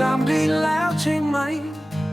จำได้แล้วใช่ไหม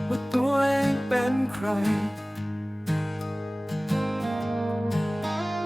ว่าตัวเองเป็นใคร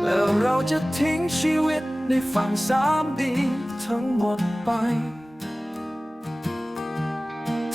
แล้วเราจะทิ้งชีวิตในฝั่งสามดีทั้งหมดไป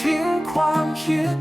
ทิ้งความคิด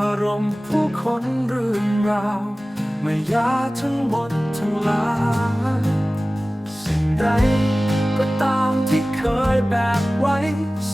อารมณ์ผู้คนเรื่องราวไม่ยาทั้งหมดทั้งหลายสิ่งใดก็ตามที่เคยแบกไว้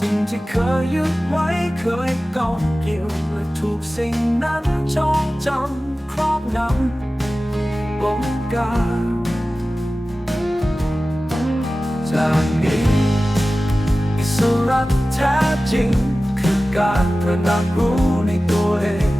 สิ่งที่เคยยึดไว้เคยเกาะเกี่ยวและถูกสิ่งนั้นจองจำครอบงำบงการจากนี้อิสระแท้จริง คือการตระหนักรู้ในตัวเอง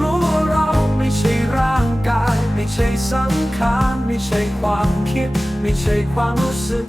รู้ว่าเราไม่ใช่ร่างกาย ไม่ใช่สังขารไม่ใช่ความคิด ไม่ใช่ความรู้สึก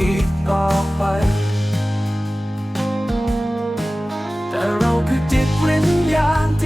อีกต่อไป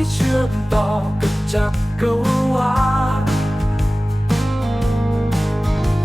ที่เชื่อมต่อกับจักรวาล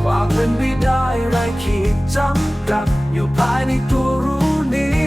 ความเป็นไปได้ไรขีดจำกัดอยู่ภายในตัวรู้นี้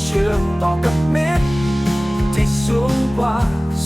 เชื่อมต่อกับเม็ดที่สูงกว่า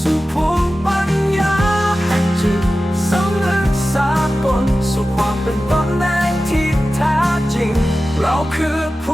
สู่ภูมิปัญญาแห่งจิตสำนึกสากลสู่ความเป็นตนเองที่แท้จริง เราคือผู้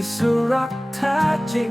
อิสระแท้จริง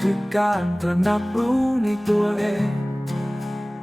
คือการตระหนักรู้ในตัวเอง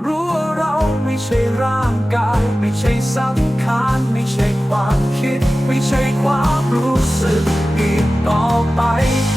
รู้ว่าเราไม่ใช่ร่างกาย ไม่ใช่สังขารไม่ใช่ความคิด ไม่ใช่ความรู้สึกอีกต่อไป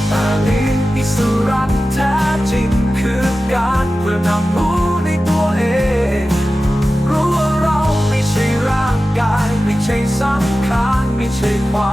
แต่นี้อิสระ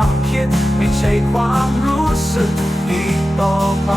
ความคิดไม่ใช่ความรู้สึกอีกต่อไป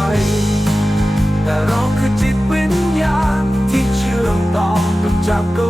แต่เราคือจิตวิญญาณที่เชื่อมต่อกับจักร